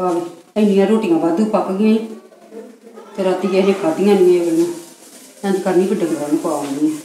ਪਾ ਇੰਨੀਆਂ ਰੋਟੀਆਂ ਵਾਧੂ ਪੱਕ ਗਈਆਂ ਈ। ਤੇ ਰਾਤੀ ਕਿਸੇ ਨੇ ਖਾਧੀਆਂ ਨਹੀਂ ਇਹ ਵਾਲੀਆਂ ਇੰਜ ਕਰਨੀ ਵੱਡੇ ਡੰਗਰਾਂ ਨੂੰ ਪਾਉਂਦੀ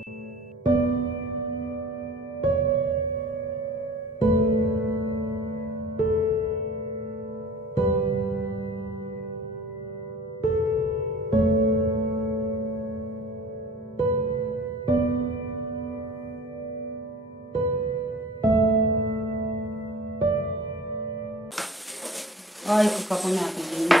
ਆ ਇੱਕ ਕੱਪ ਮੈਂ ਪੀ ਲਈ ਆ।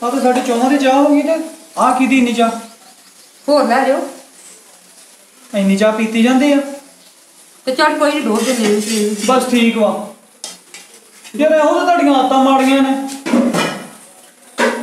ਤਾਂ ਸਾਡੀ ਚੌਹਾਂ ਦੀ ਚਾਹ ਹੋ ਗਈ ਤੇ ਆ ਕਿਦੀ ਇੰਨੀ ਚਾਹ? ਹੋਰ ਲੈ ਜਾਓ ਇੰਨੀ ਚਾਹ ਪੀਤੀ ਜਾਂਦੀ ਆ। ਤੇ ਚੱਲ ਕੋਈ ਨਹੀਂ ਡੋਲ ਦੇ ਪੀਣ ਬਸ ਠੀਕ ਵਾ। ਯਾਰ ਇਹੋ ਤਾਂ ਤੁਹਾਡੀਆਂ ਆਦਤਾਂ ਮਾੜੀਆਂ ਨੇ।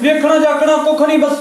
ਵੇਖਣਾ ਜਾਕਣਾ ਕੁੱਖ ਨਹੀਂ ਬਸ।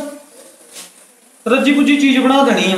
ਰੱਜੀ ਪੁੱਜੀ ਚੀਜ਼ ਬਣਾ ਦੇਣੀ ਆ।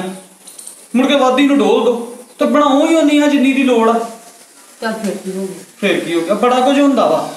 ਮੁੜ ਕੇ ਵਾਦੀ ਨੂੰ ਡੋਲ ਦੋ। ਤੇ ਬਣਾਉ ਹੀ ਉਨੀ ਆ ਜਿੰਨੀ ਦੀ ਲੋੜ ਆ। ਚੱਲ ਫਿਰ ਕੀ ਹੋ ਗਿਆ। ਫੇਰ ਕੀ ਹੋ ਗਿਆ? ਬੜਾ ਕੁਝ ਹੁੰਦਾ ਵਾ।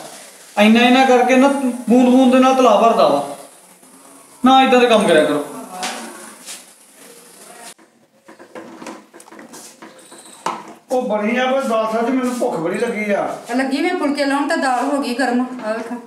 ਇੰਨਾ ਇੰਨਾ ਕਰਕੇ ਨਾ ਬੂੰਦ ਬੂੰਦ ਦੇ ਨਾਲ ਤਲਾ ਭਰਦਾ ਵਾ। ਨਾ ਇਦਾਂ ਦੇ ਕੰਮ ਕਰਿਆ ਕਰੋ। ਉਹ ਬਣੀ ਆ ਬਸ ਦਾਲ ਸੱਚ ਮੈਨੂੰ ਭੁੱਖ ਬੜੀ ਲੱਗੀ ਆ। ਲੱਗੀ ਮੈਂ ਫੁਲਕੇ ਲਾਉਣ ਤਾਂ ਦਾਲ ਹੋ ਗਈ ਗਰਮ। ਆ ਵੇਖਾਂ।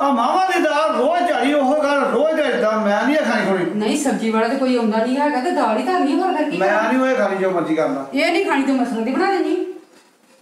ਆ ਮਾਵਾ ਦੀ ਦਾਲ ਰੋਜ਼ ਚਾਹੀ ਉਹ ਗੱਲ ਰੋਜ਼ ਇਦਾਂ ਮੈਂ ਨਹੀਂ ਖਾਣੀ ਥੋੜੀ ਨਹੀਂ ਸਬਜ਼ੀ ਵਾਲਾ ਤੇ ਕੋਈ ਆਉਂਦਾ ਨਹੀਂ ਹੈਗਾ ਤੇ ਦਾਲ ਹੀ ਧਰਨੀ ਹੋਰ ਕਰਕੇ ਮੈਂ ਨਹੀਂ ਉਹ ਖਾਣੀ ਜੋ ਮਰਜ਼ੀ ਕਰਨਾ। ਇਹ ਨਹੀਂ ਖਾਣੀ ਤੂੰ ਮਸਲਾ ਦੀ ਬਣਾ ਦੇਣੀ।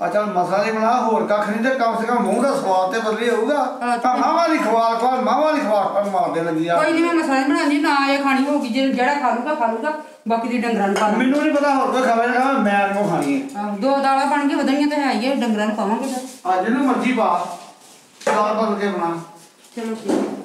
ਚੱਲ ਮਸਾਲਾ ਨਹੀਂ ਬਣਾ ਹੋਰ ਕੱਖ ਨਹੀਂ ਤੇ ਕਮ ਸੇ ਕਮ ਮੂੰਹ ਦਾ ਸਵਾਦ ਤੇ ਬਦਲੀ ਹੋਊਗਾ। ਤਾਂ ਮਾਵਾ ਦੀ ਖਵਾਲ ਖਵਾਲ ਮਾਵਾ ਦੀ ਖਵਾਲ ਪਰ ਮਾਰਦੇ ਲੱਗੀ ਆ ਕੋਈ ਨਹੀਂ ਮੈਂ ਮਸਲਾ ਨਹੀਂ ਨਾ ਇਹ ਖਾਣੀ ਹੋਗੀ ਜੇ ਜਿਹੜਾ ਖਾ ਲੂਗਾ ਖਾ ਲੂਗਾ ਬਾਕੀ ਦੀ ਡੰਗਰਾਂ ਨੂੰ ਪਾ ਦਾਂ ਮੈਨੂੰ ਨਹੀਂ ਪਤਾ ਹੋਰ ਕੋਈ ਖਾਵੇ ਨਾ ਖਾਵੇ ਮੈਂ ਉਹ ਖਾਣੀ ਹੈ। ਦੋ ਦਾਲਾਂ ਬਣ ਕੇ ਵਧਣੀਆਂ ਤਾਂ ਹੈ ਹੀ ਡੰਗਰਾਂ ਨੂੰ ਪਾਵਾਂਗੇ ਫਿਰ। ਅੱਜ ਨੂੰ ਮਰਜ਼ੀ ਪਾ ਦਾਲ ਬਦਲ ਕੇ ਬਣਾ। ਚਲੋ ਠੀਕ।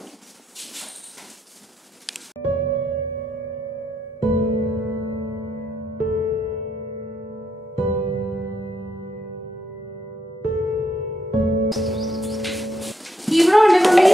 ਕੀ ਬਣਾਉਂਦੇ ਮੰਮੀ?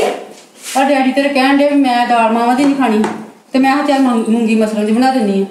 ਆ ਡੈਡੀ ਤੇਰੇ ਕਹਿਣ ਦੇ ਵੀ ਮੈਂ ਦਾਲ ਮਾਵਾਂ ਦੀ ਨਹੀਂ ਖਾਣੀ। ਤੇ ਮੈਂ ਕਿਹਾ ਚੱਲ ਮੂੰ- ਮੂੰਗੀ ਮਸਰਾਂ ਦੀ ਬਣਾ ਦਿੰਨੀ ਆ।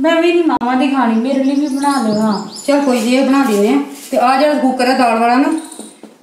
ਮੈਂ ਵੀ ਨਹੀਂ ਮਾਵਾਂ ਦੀ ਖਾਣੀ ਮੇਰੇ ਲਈ ਵੀ ਬਣਾ ਲਓ ਹਾਂ। ਚਲ ਕੋਈ ਨਹੀਂ ਇਹ ਬਣਾ ਆ। ਤੇ ਆ ਜਿਹੜਾ ਕੁੱਕਰ ਹੈ ਦਾਲ ਵਾਲਾ ਨਾ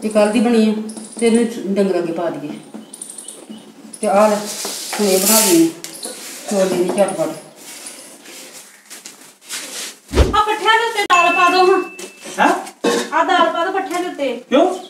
ਇਹ ਕੱਲ ਦੀ ਬਣੀ ਹੈ ਤੇ ਇਹਨੂੰ ਡੰਗਰ ਅੱਗੇ ਪਾ ਦਈਏ। ਤੇ ਆ ਲੈ ਹੁਣ ਇਹ ਬਣਾ ਦਿੰਦੇ ਚੋਲ ਦੀ ਝਟਪਟ। ਆ ਪੱਠਿਆਂ ਦੇ ਉੱਤੇ ਦਾਲ ਪਾ ਦੋ ਹਾਂ ਹੈ? ਆ ਦਾਲ ਪਾ ਦੋ ਪੱਠਿਆਂ ਦੇ ਉੱਤੇ। ਕਿਉਂ?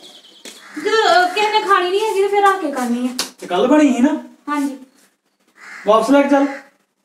ਨੇ ਖਾਣੀ ਨਹੀਂ ਹੈਗੀ ਤੇ ਫਿਰ ਰੱਖ ਕੇ ਕਰਨੀ ਹੈ ਤੇ ਕੱਲ ਬਣੀ ਸੀ ਨਾ? ਹਾਂਜੀ। ਵਾਪਸ ਲੈ ਕੇ ਚੱਲ।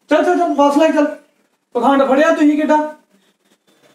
ਚੱਲ ਚੱਲ ਚੱਲ ਵਾਪਸ ਲੈ ਕੇ ਚੱਲ। ਪਖੰਡ ਫੜਿਆ ਤੁਸੀਂ ਕਿੱਡਾ?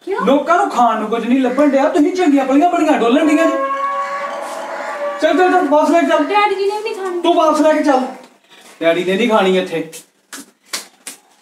ਕਿਉਂ? ਲੋਕਾਂ ਨੂੰ ਖਾਣ ਨੂੰ ਕੁਝ ਨਹੀਂ ਲੱਭਣ ਡਿਆ। ਤੁਸੀਂ ਚੰਗੀਆਂ ਪਲੀਆਂ ਬੜੀਆਂ ਡੋਲਣ ਡੀਆਂ ਜੀ। ਚੱਲ ਚੱਲ ਚੱਲ ਵਾਪਸ ਲੈ ਕੇ ਚੱਲ। ਡੈਡੀ ਜੀ ਨੇ ਵੀ ਨਹੀਂ ਖਾਣੀ। ਤੂੰ ਵਾਪਸ ਲੈ ਕੇ ਚੱਲ। ਡੈਡੀ ਨੇ ਨਹੀਂ ਖਾਣੀ ਇੱਥੇ।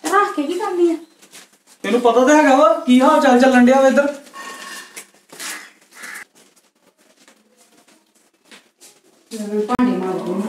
ਰੱਖ ਕੇ ਕੀ ਕਰਨੀ ਹੈ ਤੈਨੂੰ ਪਤਾ ਤਾਂ ਹੈਗਾ ਵਾ ਕੀ ਹਾਲ ਚਾਲ ਚੱਲਣ ਡਿਆ ਵਾ ਇੱਧਰ? ਭਾਂਡੇ ਮਾਰ ਦੂੰ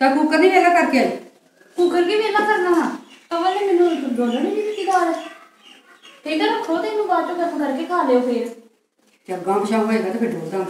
ਤਾਂ ਕੁੱਕਰ ਨਹੀਂ ਵੇਲਾ ਕਰਕੇ ਆਈ? ਕੁੱਕਰ ਕੀ ਵੇਲਾ ਕਰਨਾ ਵਾ? ਕਵਲ ਨੇ ਮੈਨੂੰ ਡੋਲਣ ਨਹੀਂ ਦਿੱਤੀ ਦਾਲ ਕਹਿੰਦਾ ਰੱਖੋ ਤੇ ਇਹਨੂੰ ਬਾਅਦ ਚੋਂ ਗਰਮ ਕਰਕੇ ਖਾ ਲਿਓ ਫਿਰ। ਤੇ ਅੱਗਾਂ ਪਿਛਾਂ ਹੋਏਗਾ ਤੇ ਫਿਰ ਡੋਲ ਦਾਂ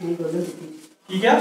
ਨਹੀਂ ਡੋਲ ਦਿੱਤੀ। ਕੀ ਕਿਹਾ?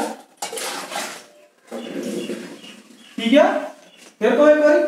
ਕੀ ਕਿਹਾ? ਫਿਰ ਕੋਈ ਇੱਕ ਵਾਰੀ।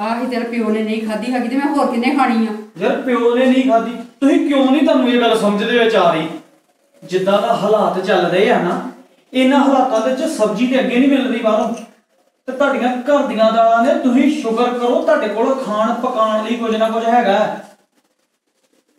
ਆਹੀ ਤੇਰੇ ਪਿਓ ਨੇ ਨਹੀਂ ਖਾਧੀ ਹੈਗੀ ਤੇ ਮੈਂ ਹੋਰ ਕਿੰਨੇ ਖਾਣੀ ਆ? ਯਾਰ ਪਿਓ ਨੇ ਨਹੀਂ ਖਾਦੀ ਤੁਸੀਂ ਕਿਉਂ ਨਹੀਂ ਤੁਹਾਨੂੰ ਇਹ ਗੱਲ ਸਮਝ ਦੇ ਵਿੱਚ ਆ ਰਹੀ ਜਿੱਦਾਂ ਦਾ ਹਾਲਾਤ ਚੱਲ ਰਹੇ ਆ ਨਾ, ਇਹਨਾਂ ਹਾਲਾਤਾਂ ਦੇ ਵਿੱਚ ਸਬਜ਼ੀ ਤੇ ਅੱਗੇ ਨਹੀਂ ਮਿਲ ਰਹੀ ਬਾਹਰੋਂ। ਤੇ ਤੁਹਾਡੀਆਂ ਘਰ ਦੀਆਂ ਦਾਲਾਂ ਨੇ ਤੁਸੀਂ ਸ਼ੁਕਰ ਕਰੋ ਤੁਹਾਡੇ ਕੋਲ ਖਾਣ ਪਕਾਉਣ ਲਈ ਕੁਝ ਨਾ ਕੁਝ ਹੈਗਾ।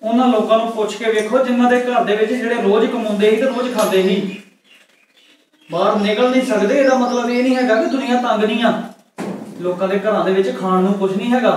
ਉਹਨਾਂ ਲੋਕਾਂ ਨੂੰ ਪੁੱਛ ਕੇ ਵੇਖੋ, ਜਿਨ੍ਹਾਂ ਦੇ ਘਰ ਦੇ ਵਿੱਚ ਜਿਹੜੇ ਰੋਜ਼ ਕਮਾਉਂਦੇ ਸੀ ਤੇ ਰੋਜ਼ ਖਾਂਦੇ ਸੀ। ਬਾਹਰ ਨਿਕਲ ਨਹੀਂ ਸਕਦੇ, ਇਹਦਾ ਮਤਲਬ ਇਹ ਨਹੀਂ ਹੈਗਾ ਕਿ ਦੁਨੀਆ ਤੰਗ ਨਹੀਂ ਆ। ਲੋਕਾਂ ਦੇ ਘਰਾਂ ਦੇ ਵਿੱਚ ਖਾਣ ਨੂੰ ਕੁਝ ਨਹੀਂ ਹੈਗਾ।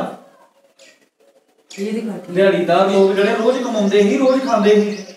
ਇਹ ਦੀ ਗੱਲ ਠੀਕ ਦਿਹਾੜੀਦਾਰ ਲੋਕ ਜਿਹੜੇ ਰੋਜ਼ ਕਮਾਉਂਦੇ ਸੀ ਰੋਜ਼ ਖਾਂਦੇ ਸੀ।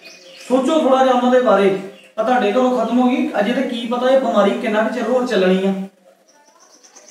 ਸੋਚੋ ਥੋੜਾ ਜਿਹਾ ਉਹਨਾਂ ਦੇ ਬਾਰੇ। ਆ ਤੁਹਾਡੇ ਘਰੋਂ ਖਤਮ ਹੋ ਗਈ। ਅਜੇ ਤੇ ਕੀ ਪਤਾ ਇਹ ਬਿਮਾਰੀ ਕਿੰਨਾ ਕੁ ਚਿਰ ਹੋਰ ਚੱਲਣੀ ਆ।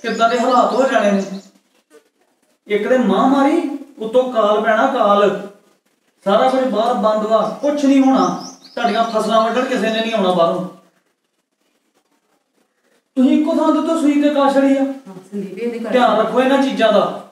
ਕਿੱਦਾਂ ਦੇ ਹਾਲਾਤ ਹੋ ਜਾਣੇ ਨੇ। ਇੱਕ ਦੇ ਮਹਾਮਾਰੀ ਉਤੋਂ ਕਾਲ ਪੈਣਾ ਕਾਲ। ਸਾਰਾ ਕੁਝ ਬਾਹਰ ਬੰਦ ਵਾ ਕੁਝ ਨਹੀਂ ਹੋਣਾ। ਤੁਹਾਡੀਆਂ ਫਸਲਾਂ ਵੱਢਣ ਕਿਸੇ ਨੇ ਨਹੀਂ ਆਉਣਾ ਬਾਹਰੋਂ। ਤੁਸੀਂ ਇੱਕੋ ਥਾਂ ਦੇ ਤੋਂ ਸੂਈ ਤੇ ਕਾਛੜੀ ਆ। ਸੰਦੀਪ ਇਹਦੀ ਧਿਆਨ ਰੱਖੋ ਇਹਨਾਂ ਚੀਜ਼ਾਂ ਦਾ।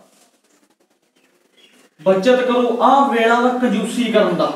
ਬੱਚਤ ਕਰੋ ਆਹ ਵੇਲਾ ਵਾ ਕੰਜੂਸੀ ਕਰਨ ਦਾ।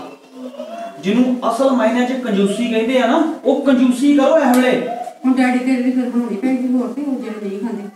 ਜਿਹਨੂੰ ਅਸਲ ਮਾਇਨੇ 'ਚ ਕੰਜੂਸੀ ਕਹਿੰਦੇ ਆ ਨਾ ਉਹ ਕੰਜੂਸੀ ਕਰੋ ਇਹ ਵੇਲੇ। ਹੁਣ ਡੈਡੀ ਤੇਰੇ ਲਈ ਫਿਰ ਬਣਾਉਣੀ ਪੈਂਦੀ ਹੋਰ ਤੇ ਉਹ ਜਿਹੜੇ ਨਹੀਂ ਖਾਂਦੇ।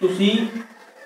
ਤੁਸੀਂ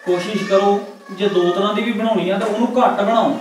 ਕੋਸ਼ਿਸ਼ ਕਰੋ ਜੇ ਦੋ ਤਰ੍ਹਾਂ ਦੀ ਵੀ ਬਣਾਉਣੀ ਆ ਤਾਂ ਉਹਨੂੰ ਘੱਟ ਬਣਾਓ।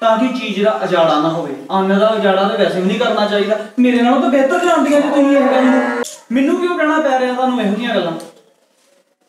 ਤਾਂ ਕਿ ਚੀਜ਼ ਦਾ ਉਜਾੜਾ ਨਾ ਹੋਵੇ। ਅੰਨ ਦਾ ਉਜਾੜਾ ਤੇ ਵੈਸੇ ਵੀ ਨਹੀਂ ਕਰਨਾ ਚਾਹੀਦਾ। ਮੇਰੇ ਨਾਲੋਂ ਤਾਂ ਬਿਹਤਰ ਜਾਣਦੀਆਂ ਜੇ ਤੁਸੀਂ ਇਹ ਗੱਲ ਨੂੰ ਮੈਨੂੰ ਕਿਉਂ ਕਹਿਣਾ ਪੈ ਰਿਹਾ ਤੁਹਾਨੂੰ ਇਹੋ ਜਿਹੀਆਂ ਗੱਲਾਂ?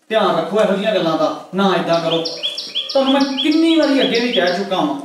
ਧਿਆਨ ਰੱਖੋ ਇਹੋ ਜਿਹੀਆਂ ਗੱਲਾਂ ਦਾ। ਨਾ ਇਦਾਂ ਕਰੋ। ਤੁਹਾਨੂੰ ਮੈਂ ਕਿੰਨੀ ਵਾਰੀ ਅੱਗੇ ਵੀ ਕਹਿ ਚੁੱਕਾ ਹਾਂ।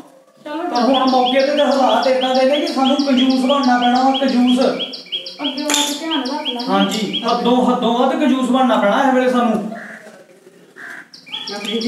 ਚਲੋ ਪਰ ਹੁਣ ਮੌਕੇ ਤੇ ਤਾਂ ਹਾਲਾਤ ਇਦਾਂ ਦੇ ਨੇ ਕਿ ਸਾਨੂੰ ਕੰਜੂਸ ਬਣਨਾ ਪੈਣਾ ਵਾ ਕੰਜੂਸ। ਅੱਗੇ ਵਾਲਾ ਤੇ ਧਿਆਨ ਰੱਖ ਲੈ ਹਾਂਜੀ ਹੱਦੋਂ ਹੱਦੋਂ ਵੱਧ ਕੰਜੂਸ ਬਣਨਾ ਪੈਣਾ ਇਹ ਵੇਲੇ ਸਾਨੂੰ।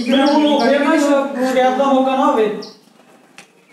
ਮੈਨੂੰ ਹੋਵੇ ਨਾ ਸ਼ਿਕਾਇਤ ਦਾ ਮੌਕਾ ਨਾ ਹੋਵੇ।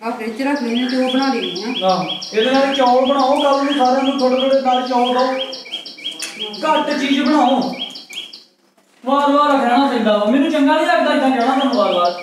ਆ ਫ੍ਰਿਜ ਰੱਖ ਲੈਣੀ ਤੇ ਉਹ ਬਣਾ ਲੈਣੀ ਆ। ਆਹ ਇਹਦੇ ਨਾਲ ਚੌਲ ਬਣਾਓ ਕੱਲ ਨੂੰ ਸਾਰਿਆਂ ਨੂੰ ਥੋੜੇ ਥੋੜੇ ਨਾਲ ਚੌਲ ਦਿਓ ਘੱਟ ਚੀਜ਼ ਬਣਾਓ। ਵਾਰ ਵਾਰ ਕਹਿਣਾ ਪੈਂਦਾ ਵਾ। ਮੈਨੂੰ ਚੰਗਾ ਨਹੀਂ ਲੱਗਦਾ ਇਦਾਂ ਕਹਿਣਾ ਤੁਹਾਨੂੰ ਵਾਰ ਵਾਰ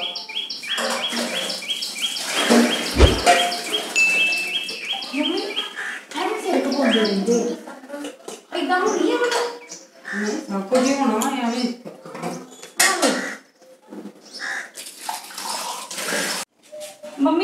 ਮੰਮੀ ਐਵੇਂ ਸਿਰ ਰਹਿੰਦੇ ਹੈ ਹੋਣਾ ਐਵੇਂ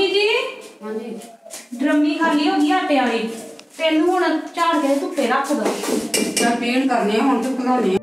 ਜੀ ਹਾਂਜੀ। ਡਰਮੀ ਖਾਲੀ ਹੋ ਗਈ ਆਟੇ ਵਾਲੀ। ਤੈਨੂੰ ਹੁਣ ਝਾੜ ਕੇ ਧੁੱਪੇ ਰੱਖ ਦੋ। ਤਾਂ ਪੇਂਟ ਕਰਨੇ ਹੁਣ ਤੂੰ ਖਲਾਉਣੇ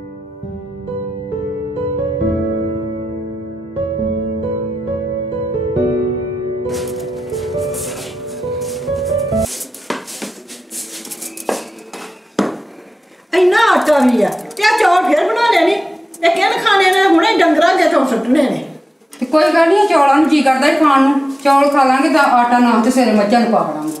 ਨੇ ਡੰਗਰਾਂ ਦੇ ਤੋਂ ਸੁੱਟਣੇ ਨੇ। ਤੇ ਕੋਈ ਗੱਲ ਨਹੀਂ ਚੌਲਾਂ ਨੂੰ ਜੀ ਕਰਦਾ ਹੀ ਖਾਣ ਨੂੰ। ਚੌਲ ਖਾ ਲਾਂਗੇ ਤਾਂ ਆਟਾ ਨਾ ਤੇ ਸਵੇਰੇ ਮੱਝਾਂ ਨੂੰ ਪਾ ਖੜਾਂਗੇ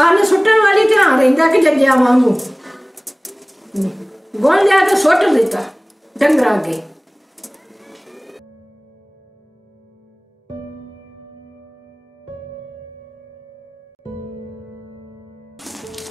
ਆਨੇ ਸੁੱਟਣ ਵਾਲੀ ਧਿਆਨ ਰਹਿੰਦਾ ਕਿ ਜੱਜਿਆਂ ਵਾਂਗੂ। ਗੋਲ ਲਿਆ ਤੇ ਸੁੱਟ ਦਿੱਤਾ ਡੰਗਰਾਂ ਅੱਗੇ।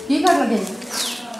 ਕੀ ਕਰ ਲੱਗੇ? ਜੀ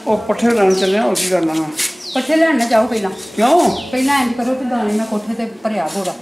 ਉਹ ਪੱਠੇ ਲੈਣ ਚੱਲੇ ਆ ਹੋਰ ਕੀ ਕਰਨਾ ਵਾ? ਪੱਠੇ ਲੈਣ ਨਾ ਜਾਓ ਪਹਿਲਾਂ। ਕਿਉਂ? ਪਹਿਲਾਂ ਇੰਜ ਕਰੋ ਕਿ ਦਾਣੇ ਮੈਂ ਕੋਠੇ ਤੇ ਭਰਿਆ ਬੋਰਾ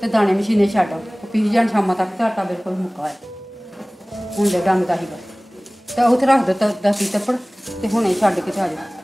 ਤੇ ਦਾਣੇ ਮਸ਼ੀਨੇ ਛੱਡ। ਉਹ ਪੀ ਜਾਣ ਸ਼ਾਮਾਂ ਤੱਕ ਤੇ ਆਟਾ ਬਿਲਕੁਲ ਮੁੱਕਾ ਹੈ ਹੁਣ ਦੇ ਡੰਗ ਦਾ ਹੀਗਾ ਤੇ ਉੱਥੇ ਰੱਖ ਦਿੱਤਾ ਦਸੀ ਤੱਪੜ ਤੇ ਹੁਣੇ ਛੱਡ ਕੇ ਤੇ ਆ ਜਾਓ।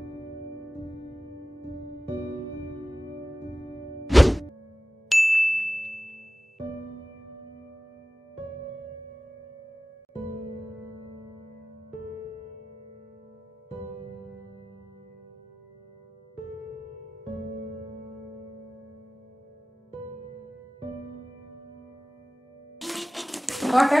ਆਟਾ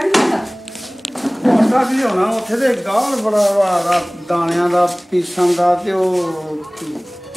ਕੀ ਹੋਣਾ ਉੱਥੇ ਤੇ ਗਾਲ ਬੜਾ ਵਾ ਦਾਣਿਆਂ ਦਾ ਪੀਸਣ ਦਾ ਤੇ ਉਹ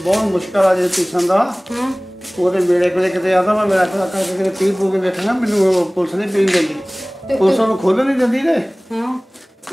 ਬਹੁਤ ਮੁਸ਼ਕਲ ਆ ਜੇ ਪੀਸਣ ਦਾ। ਹਾਂ। ਉਹਦੇ ਮੇਰੇ ਕੋਲੇ ਕਿਤੇ ਆਦਾ ਮੈਂ ਮੇਰਾ ਕੋਲ ਕਰਕੇ ਕਿਤੇ ਪੀ ਪੂ ਕੇ ਵੇਖਣਾ ਮੈਨੂੰ ਪੁਲਿਸ ਨੇ ਪੀਣ ਦਿੰਦੀ। ਪੁਲਿਸ ਉਹਨੂੰ ਖੋਲ੍ਹ ਨਹੀਂ ਦਿੰਦੀ ਤੇ। ਹਾਂ।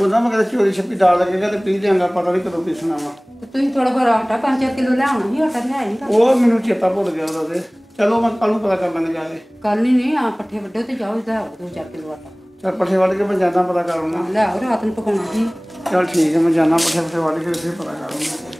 ਉਹਦਾ ਮੈਂ ਕਿਤੇ ਚੋਰੀ ਛੱਪੀ ਦਾਲ ਲੱਗੇਗਾ ਤੇ ਪੀ ਦਿਆਂਗਾ ਪਤਾ ਨਹੀਂ ਕਦੋਂ ਪੀਸਣਾ ਵਾ। ਤੁਸੀਂ ਥੋੜਾ ਹੋਰ ਆਟਾ 5-4 ਕਿਲੋ ਲਿਆਉਣਾ ਸੀ ਆਟਾ ਨਹੀਂ ਉਹ ਮੈਨੂੰ ਚੇਤਾ ਭੁੱਲ ਗਿਆ ਉਹਦਾ ਤੇ। ਚਲੋ ਮੈਂ ਕੱਲ ਨੂੰ ਪਤਾ ਕਰ ਲਾਂਗੇ ਜਾ ਕੇ ਕੱਲ ਨਹੀਂ ਨਹੀਂ ਆ ਪੱਠੇ ਵੱਡੋ ਤੇ ਜਾਓ ਲੈ ਆਓ 2-4 ਕਿਲੋ ਆਟਾ। ਚਲ ਪੱਠੇ ਵੱਢ ਕੇ ਮੈਂ ਜਾਂਦਾ ਪਤਾ ਕਰੂੰਗਾ ਲੈ ਆਓ ਰਾਤ ਨੂੰ ਪਕਾਉਣਾ ਸੀ ਚਲ ਠੀਕ ਹੈ ਮੈਂ ਜਾਣਾ ਪੱਠੇ ਪੱਠੇ ਵੱਢ ਕੇ ਫਿਰ ਪਤਾ ਕਰੂੰਗਾ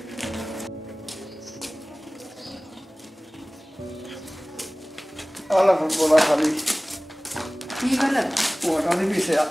ਆਲਾ ਬੋਲਾ ਖਾਲੀ। ਕੀ ਗੱਲ ਹੈ? ਉਹ ਆਟਾ ਨਹੀਂ ਪੀਸਿਆ।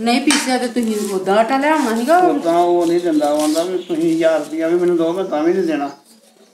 ਨਹੀਂ ਪੀਸਿਆ ਤੇ ਤੁਸੀਂ ਉਦਾਂ ਆਟਾ ਲਿਆਉਣਾ ਸੀਗਾ? ਉਦਾਂ ਉਹ ਨਹੀਂ ਦਿੰਦਾ ਉਹ ਆਂਦਾ ਵੀ ਤੁਸੀਂ 1000 ਰੁਪਇਆ ਵੀ ਮੈਨੂੰ ਦੋ ਮੈਂ ਤਾਂ ਵੀ ਨਹੀਂ ਦੇਣਾ।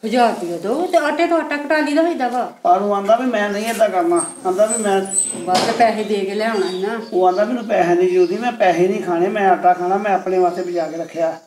1000 ਰੁਪਏ ਦੋ ਤੇ ਆਟੇ ਤੋਂ ਆਟਾ ਕਟਾ ਲਈਦਾ ਹੋਈਦਾ ਵਾ? ਪਰ ਉਹ ਆਂਦਾ ਵੀ ਮੈਂ ਨਹੀਂ ਏਦਾਂ ਕਰਨਾ। ਆਂਦਾ ਵੀ ਮੈਂ ਬਸ ਪੈਸੇ ਦੇ ਕੇ ਲਿਆਉਣਾ ਸੀ ਨਾ। ਉਹ ਆਂਦਾ ਮੈਨੂੰ ਪੈਸੇ ਨਹੀਂ ਜ਼ਰੂਰੀ ਮੈਂ ਪੈਸੇ ਨਹੀਂ ਖਾਣੇ ਮੈਂ ਆਟਾ ਖਾਣਾ ਮੈਂ ਆਪਣੇ ਵਾਸਤੇ ਬਚਾ ਕੇ ਰੱਖਿਆ।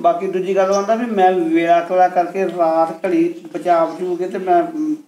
ਬਾਕੀ ਦੂਜੀ ਗੱਲ ਉਹ ਆਂਦਾ ਵੀ ਮੈਂ ਵੇਲਾ ਕੋਲਾ ਕਰਕੇ ਰਾਤ ਘੜੀ ਬਚਾ ਬਚੂ ਕੇ ਤੇ ਮੈਂ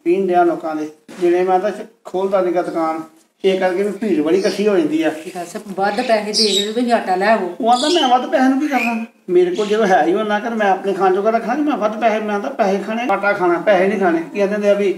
ਪੀਣ ਦਿਆਂ ਲੋਕਾਂ ਦੇ। ਜਿਹੜੇ ਮੈਂ ਤਾਂ ਖੋਲਦਾ ਸੀਗਾ ਦੁਕਾਨ। ਇਹ ਕਰਕੇ ਵੀ ਭੀੜ ਬੜੀ ਇਕੱਠੀ ਹੋ ਜਾਂਦੀ ਆ। ਬਸ ਵੱਧ ਪੈਸੇ ਦੇ ਤੇ ਤੁਸੀਂ ਆਟਾ ਲੈ ਆਵੋ। ਉਹ ਆਂਦਾ ਮੈਂ ਵੱਧ ਪੈਸੇ ਨੂੰ ਕੀ ਕਰਨਾ? ਮੇਰੇ ਕੋਲ ਜਦੋਂ ਹੈ ਹੀ ਉਹ ਨਾ ਕਰ ਮੈਂ ਆਪਣੇ ਖਾਣ ਜੋਗਾ ਰੱਖਾਂ ਮੈਂ ਵੱਧ ਪੈਸੇ ਮੈਂ ਤਾਂ ਪੈਸੇ ਖਾਣੇ ਆਟਾ ਖਾਣਾ ਪੈਸੇ ਨਹੀਂ ਖਾਣੇ। ਕੀ ਕਹਿੰਦੇ ਆ ਵੀ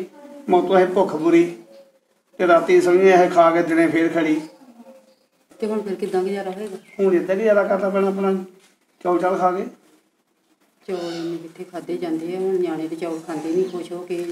ਮੌਤੋਂ ਇਹ ਭੁੱਖ ਬੁਰੀ ਤੇ ਰਾਤੀ ਸਮਝੇ ਇਹ ਖਾ ਕੇ ਦਿਨੇ ਫੇਰ ਖੜੀ। ਤੇ ਹੁਣ ਫਿਰ ਕਿਦਾਂ ਗੁਜ਼ਾਰਾ ਹੋਏਗਾ? ਹੁਣ ਇੱਦਾਂ ਗੁਜ਼ਾਰਾ ਕਰਨਾ ਪੈਣਾ ਆਪਣਾ ਚੌਲ ਚਾਲ ਖਾ ਕੇ। ਚੌਲ ਇੰਨੇ ਕਿੱਥੇ ਖਾਦੇ ਜਾਂਦੇ ਆ ਹੁਣ ਨਿਆਣੇ ਤੇ ਚੌਲ ਖਾਂਦੇ ਨਹੀਂ ਖੁਸ਼ ਹੋ ਕੇ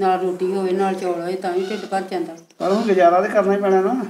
ਨਾਲ ਰੋਟੀ ਹੋਵੇ ਨਾਲ ਚੌਲ ਹੋਵੇ ਤਾਂ ਵੀ ਢਿੱਡ ਭਰ ਜਾਂਦਾ। ਪਰ ਹੁਣ ਗੁਜ਼ਾਰਾ ਤੇ ਕਰਨਾ ਹੀ ਪੈਣਾ ਨਾ।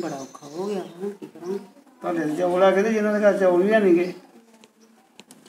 ਬੜਾ ਔਖਾ ਹੋ ਗਿਆ ਹੁਣ ਕੀ ਕਰਾਂਗੇ ਤੁਹਾਡੇ ਤੇ ਚੌਲ ਆ ਕੇ ਤੇ ਜਿਨ੍ਹਾਂ ਦੇ ਘਰ ਚੌਲ ਵੀ ਨਹੀਂਗੇ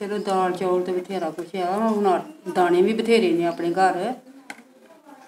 ਚਲੋ ਦਾਲ ਚੌਲ ਤੇ ਬਥੇਰਾ ਕੁਛ ਆ ਹੁਣ ਆ- ਦਾਣੇ ਵੀ ਬਥੇਰੇ ਨੇ ਆਪਣੇ ਘਰ।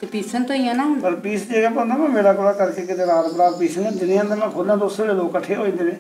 ਤੇ ਪੀਸਣ ਤੋਂ ਹੀ ਆ ਨਾ ਪਰ ਪੀਸ ਜੇਗਾ ਮੈਂ ਮੇਰਾ ਕੋਲਾ ਕਰਕੇ ਕਿਤੇ ਰਾਤ ਬਰਾਤ ਪੀਸਣੇ ਦਿਨੇ ਅੰਦਰ ਮੈਂ ਖੋਲਾਂ ਤਾਂ ਉਸੇ ਵੇਲੇ ਲੋਕ ਇਕੱਠੇ ਹੋ ਜਾਂਦੇ ਨੇ।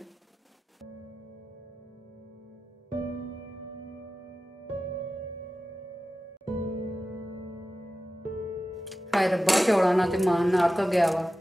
ਹਾਏ ਰੱਬਾ ਚੌਲਾਂ ਨਾਲ ਤੇ ਮਾਨ ਨਾ ਅੱਕ ਗਿਆ ਵਾ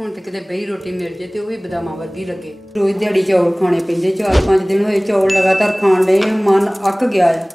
ਹੁਣ ਤੇ ਕਿਤੇ ਬਈ ਰੋਟੀ ਮਿਲ ਜੇ ਤੇ ਉਹ ਵੀ ਬਦਾਮਾਂ ਵਰਗੀ ਲੱਗੇ। ਰੋਜ਼ ਦਿਹਾੜੀ ਚੌਲ ਖਾਣੇ ਪੈਂਦੇ, ਚਾਰ ਪੰਜ ਦਿਨ ਹੋਏ ਚੌਲ ਲਗਾਤਾਰ ਖਾਣ ਡਏ ਮਨ ਅੱਕ ਗਿਆ ਆ।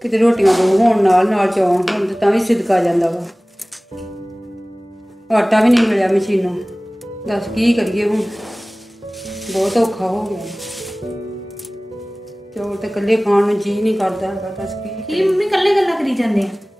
ਕਿਤੇ ਰੋਟੀਆਂ ਦੋ ਹੋਣ ਨਾਲ ਨਾਲ ਚੌਲ ਹੋਣ ਤਾਂ ਵੀ ਸਿਦਕਾ ਜਾਂਦਾ ਵਾ। ਆਟਾ ਵੀ ਨਹੀਂ ਮਿਲਿਆ ਮਸ਼ੀਨੋਂ। ਦੱਸ ਕੀ ਕਰੀਏ ਹੁਣ? ਬਹੁਤ ਔਖਾ ਹੋ ਗਿਆ। ਚੌਲ ਤੇ ਇਕੱਲੇ ਖਾਣ ਨੂੰ ਜੀ ਨਹੀਂ ਕਰਦਾ ਹੈਗਾ, ਦੱਸ ਕੀ ਕੀ ਮੰਮੀ ਇਕੱਲੇ ਗੱਲਾਂ ਕਰੀ ਜਾਂਦੇ ਆ?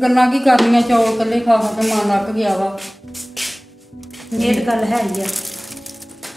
ਗੱਲਾਂ ਕੀ ਕਰਨੀਆਂ ਚੌਲ ਇਕੱਲੇ ਖਾ ਖਾ ਕੇ ਮਨ ਅੱਕ ਗਿਆ ਵਾ। ਇਹ ਤਾਂ ਗੱਲ ਹੈ ਹੀ ਆ।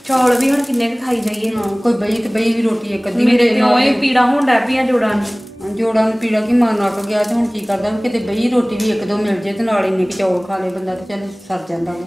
ਚੌਲ ਵੀ ਹੁਣ ਕਿੰਨੇ ਕੁ ਖਾਈ ਜਾਈਏ। ਹਾਂ ਕੋਈ ਬਈ ਤੇ ਬਈ ਵੀ ਰੋਟੀ ਇੱਕ ਅੱਧੀ ਮੇਰੇ ਦੇ ਤੇ ਨਾਲ ਉਹੀ ਪੀੜਾ ਹੋਣ ਡੈ ਪਈਆਂ ਜੋੜਾਂ ਨੂੰ। ਹਾਂ, ਜੋੜਾਂ ਨੂੰ ਪੀੜਾ ਕੀ ਮਨ ਅੱਕ ਗਿਆ ਤੇ ਹੁਣ ਕੀ ਕਰਦਾ ਵੀ ਕਿਤੇ ਬਈ ਰੋਟੀ ਵੀ ਇੱਕ ਦੋ ਮਿਲ ਜੇ ਤੇ ਨਾਲ ਇੰਨੇ ਕੁ ਚੌਲ ਖਾ ਲੇ ਬੰਦਾ ਤੇ ਚੱਲ ਸਰ ਜਾਂਦਾ ਵਾ।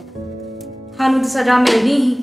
ਸਾਨੂੰ ਤਾਂ ਸਜ਼ਾ ਮਿਲਣੀ ਸੀ।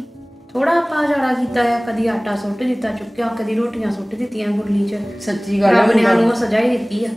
ਥੋੜਾ ਆਪਾਂ ਜਾੜਾ ਕੀਤਾ ਆ ਕਦੀ ਆਟਾ ਸੁੱਟ ਦਿੱਤਾ ਚੁੱਕਿਆ ਕਦੀ ਰੋਟੀਆਂ ਸੁੱਟ ਦਿੱਤੀਆਂ ਗੁਰਲੀ 'ਚ। ਸੱਚੀ ਗੱਲ ਆ ਰੱਬ ਨੇ ਮੁੰਡਾ- ਸਾਨੂੰ ਉਹ ਸਜ਼ਾ ਹੀ ਦਿੱਤੀ ਆ।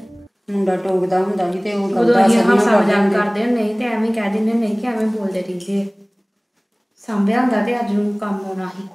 ਮੁੰਡਾ ਟੋਕਦਾ ਹੁੰਦਾ ਸੀ ਤੇ ਉਹ ਉਦੋਂ ਕਰਦਾ ਅਸੀਂ ਸੀ ਹਾਸਾ ਮਜ਼ਾਕ ਕਰਦੇ ਹੁੰਦੇ ਸੀ ਤੇ ਐਵੇਂ ਕਹਿ ਦਿੰਦੇ ਨਹੀਂ ਕਿ ਐਵੇਂ ਬੋਲਦੇ ਰਹਿੰਦੇ। ਸਾਂਭਿਆ ਹੁੰਦਾ ਤੇ ਅੱਜ ਨੂੰ ਕੰਮ ਆਉਣਾ ਸੀ।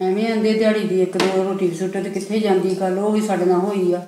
ਐਵੇਂ ਆਂਦੇ ਦਿਹਾੜੀ ਦੀ ਇੱਕ ਦੋ ਰੋਟੀ ਸੁੱਟੇ ਤੇ ਕਿੱਥੇ ਜਾਂਦੀ ਗੱਲ ਉਹ ਵੀ ਸਾਡੇ ਨਾਲ ਹੋਈ ਆ।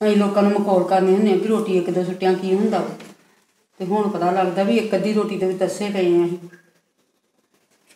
ਅਸੀਂ ਲੋਕਾਂ ਨੂੰ ਮਖੌਲ ਕਰਨੇ ਹੁੰਦੇ ਆ ਵੀ ਰੋਟੀ ਇੱਕ ਦੋ ਸੁੱਟਿਆਂ ਕੀ ਹੁੰਦਾ ਵਾ। ਤੇ ਹੁਣ ਪਤਾ ਲੱਗਦਾ ਵੀ ਇੱਕ ਅੱਧੀ ਰੋਟੀ ਤੇ ਵੀ ਦੱਸੇ ਪਏ ਆ ਅਸੀਂ।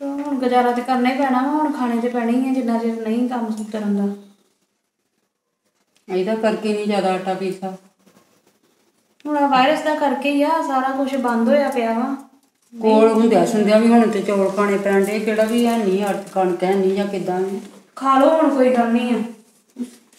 ਚਲੋ ਹੁਣ ਗੁਜ਼ਾਰਾ ਤੇ ਕਰਨਾ ਹੀ ਪੈਣਾ ਵਾ ਹੁਣ ਖਾਣੇ ਤੇ ਪੈਣੇ ਹੀ ਜਿੰਨਾ ਚਿਰ ਨਹੀਂ ਕੰਮ ਸੁਤਰਨ ਦਾ ਇਹਦਾ ਕਰਕੇ ਨਹੀਂ ਜ਼ਿਆਦਾ ਆਟਾ ਪੀਸਾ ਹੁਣ ਵਾਇਰਸ ਦਾ ਕਰਕੇ ਹੀ ਆ ਸਾਰਾ ਕੁਝ ਬੰਦ ਹੋਇਆ ਪਿਆ ਵਾ। ਕੋਲ ਹੁੰਦਿਆ ਸੁੰਦਿਆ ਵੀ ਹੁਣ ਤੇ ਚੌਲ ਖਾਣੇ ਪੈਣ ਦੇ ਕਿਹੜਾ ਵੀ ਹੈ ਨਹੀਂ ਅਰਥ ਕਣਕ ਹੈ ਨਹੀਂ ਜਾਂ ਕਿਦਾਂ ਖਾ ਲਓ ਹੁਣ ਕੋਈ ਗੱਲ ਨਹੀਂ ਆ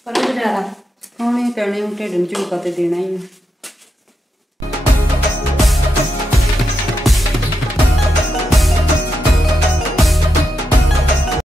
ਕਰੋ ਗੁਜ਼ਾਰਾ ਖਾਣੇ ਪੈਣੇ ਹੁਣ ਢਿੱਡ ਨੂੰ ਝੁਕਾ ਤੇ ਦੇਣਾ ਹੀ ਆ।